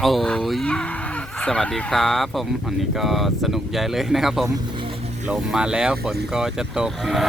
โอ้ย สวัสดีครับผมวันนี้ก็สนุกใหญ่เลยนะครับผม ลมมาแล้วฝนก็จะตกนะ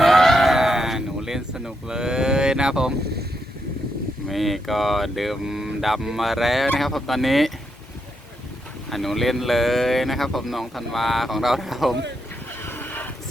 หนูเล่นสนุกเลยนะครับผมเมฆก็เดิมดำมาแล้วนะครับผมตอนนี้หนูเล่นเลยนะครับ ผมน้องธันวาของเราครับผม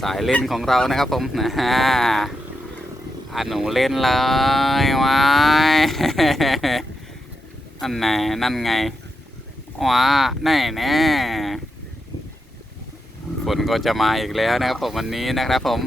สายเล่นของเรานะครับผมนะฮะอะหนูเล่นเลยว้ายนั่นไงนั่นไง ว้าแน่แน่ฝนก็จะมาอีกแล้วนะครับผมวันนี้นะครับผม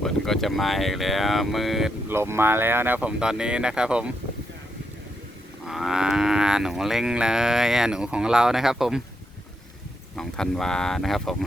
ฝนก็จะมาอีกแล้ว มืดลมมาแล้วนะครับผมตอนนี้นะครับผมอ่าหนูเล่งเลยหนูของเรานะครับผมน้องธันวานะครับผม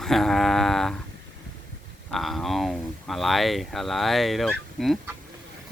อ้าวอะไรอะไรลูกหึ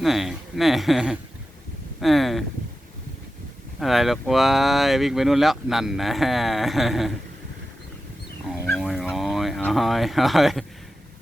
นี่นี่ อะไรหรอกวายวิ่งไปนู่นแล้วนั่นนะโอ้ยโอ้ยโอ้ยโอ้ย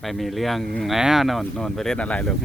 ไปมีเรื่องแล้วนนนนไปเล่นอะไรหรอก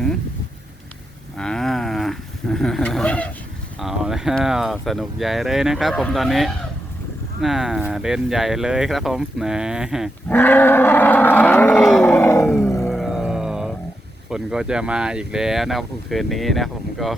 อ่าเอาแล้วสนุกใหญ่เลยนะครับ ผมตอนนี้น่าเล่นใหญ่เลยครับผมนะฝนก็จะมาอีกแล้วนะครับคืนนี้นะผมก็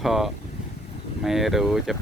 ไม่รู้จะ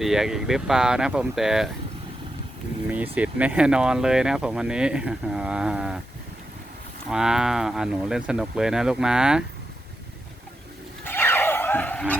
เปียกอีกหรือเปล่านะผมแต่มีสิทธิ์แน่นอนเลยนะผมวันนี้ว้าวอะหนูเล่นสนุกเลยนะลูกนะ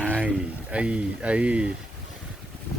ไอ้ไอ้ไอ้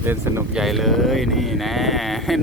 เล่นสนุกใหญ่เลยนี่แน่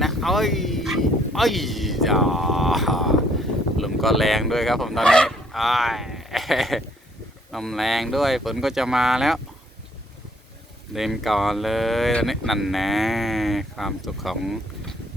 นะเอ้ยเอ้ยจ้าลมก็แรงด้วยครับผมตอนนี้อ้ายลมแรงด้วยฝนก็จะมาแล้ว เล่นก่อนเลยตอนนี้นั่นแน่ความสุขของ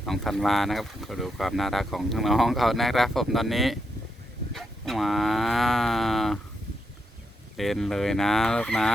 น้องธันวานะครับก็ดูความน่ารักของน้องเขานะครับผมตอนนี้ว้าเล่นเลยนะลูกนะ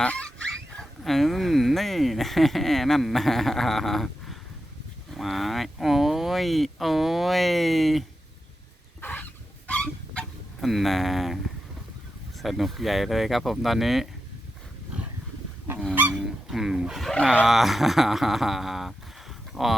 อืมนี่แน่นั่นนะว้าโอ้ยโอ้ยนั่นนะสนุกใหญ่เลยครับผมตอนนี้อืม อืมอ่าอ๋อ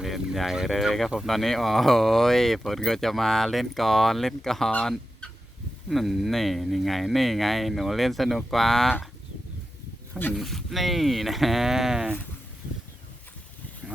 เล่นใหญ่เลยครับผมตอนนี้ โอ้ยฝนก็จะมาเล่นก่อนเล่นก่อนนั่นนี่นี่ไงนี่ไง หนูเล่นสนุกกว่า นี่นะ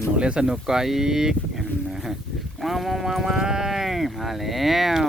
หนูเล่นสนุกกว่าอีกมามามามามาแล้ว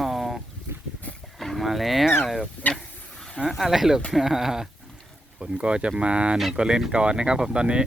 มาแล้วอะไรหรอกฮะอะไรหรอก ฝนก็จะมาหนูก็เล่นก่อนนะครับ ผมตอนนี้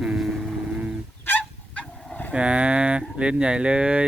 อืมแกเล่นใหญ่เลย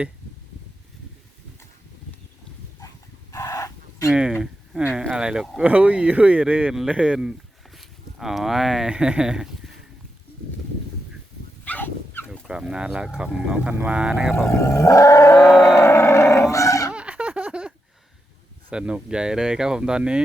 เออเอออะไรลูกอุ้ยอุ้ยลื่นเลื่นโอ้ยดูความน่ารักของน้องธันวานะครับผมสนุกใหญ่เลยครับผมตอนนี้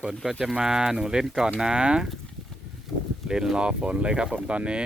ฝนก็จะมาหนูเล่นก่อนนะ เล่นรอฝนเลยครับผมตอนนี้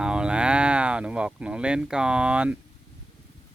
เอาแล้วหนูบอกหนูเล่นก่อน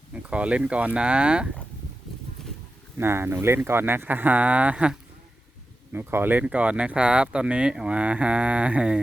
หนูขอเล่นก่อนนะน่ะหนูเล่นก่อนนะคะหนูขอเล่นก่อนนะครับ ตอนนี้ว้าย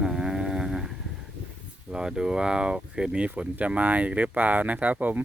อ่ารอ ดูว่าคืนนี้ฝนจะมาอีกหรือเปล่านะครับผม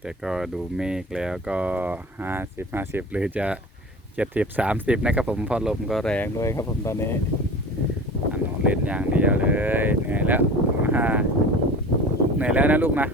แต่ก็ดูเมฆแล้วก็ห้าสิบห้าสิบหรือจะเจ็ดสิบสามสิบนะครับผมพอลมก็แรงด้วยครับผมตอนนี้อันนเล่นอย่างเดียวเลยเหนื่อยแล้วอ่าเหนื่อยแล้วนะลูกนะ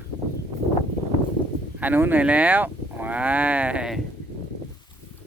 อันนู้นเหนื่อยแล้วว้าย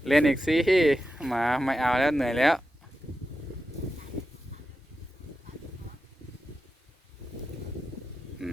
เล่นอีกสิมาไม่เอาแล้วเหนื่อยแล้ว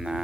นะ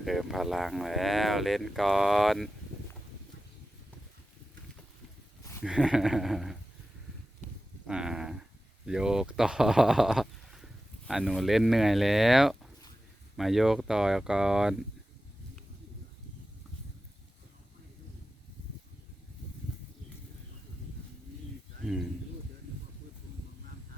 เพิ่มพลังแล้วเล่นก่อนอ่าโยกต่ออะหนูเล่นเหนื่อยแล้ว มาโยกต่อก่อนอืม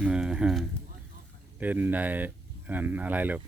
อ่าฮะเล่นใน นั่นอะไรหรอก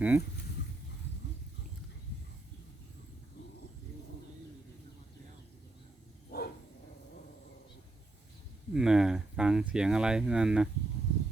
น่ะฟังเสียงอะไรนั่นนะ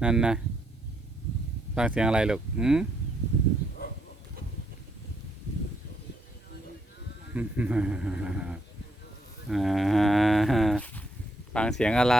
นั่นนะฟังเสียงอะไรหรอกอืมฟังเสียงอะไร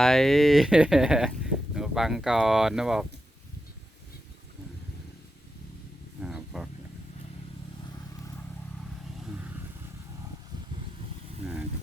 ฟังก่อนนะบอก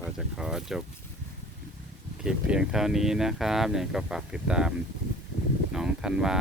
ก็จะขอจบคลิปเพียงเท่านี้นะครับเนี่ยก็ฝากติดตามน้องธันวา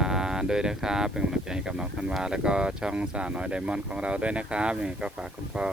ด้วยนะครับ เป็นกำลังใจให้กับน้องธันวา แล้วก็ช่องสาวน้อยไดมอนด์ของเราด้วยนะครับเนี่ยก็ฝากคุณพ่อ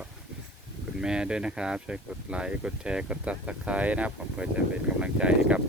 คุณแม่ด้วยนะครับ ช่วยกดไลค์กดแชร์กดตัดตะไครนะครับผมเพื่อจะเป็นกำลังใจให้กับ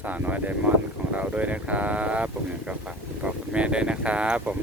สาวน้อยไดมอนด์ของเราด้วยนะครับผมเนี่ยก็ฝากคุณพ่อคุณแม่ด้วยนะครับผม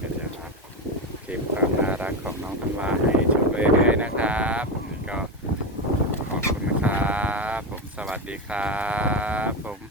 ก็จะฝากคลิปความน่ารักของน้องธันวาให้ชมเรื่อยๆนะครับ ผมนี่ก็ขอบคุณนะครับ ผม สวัสดีครับผม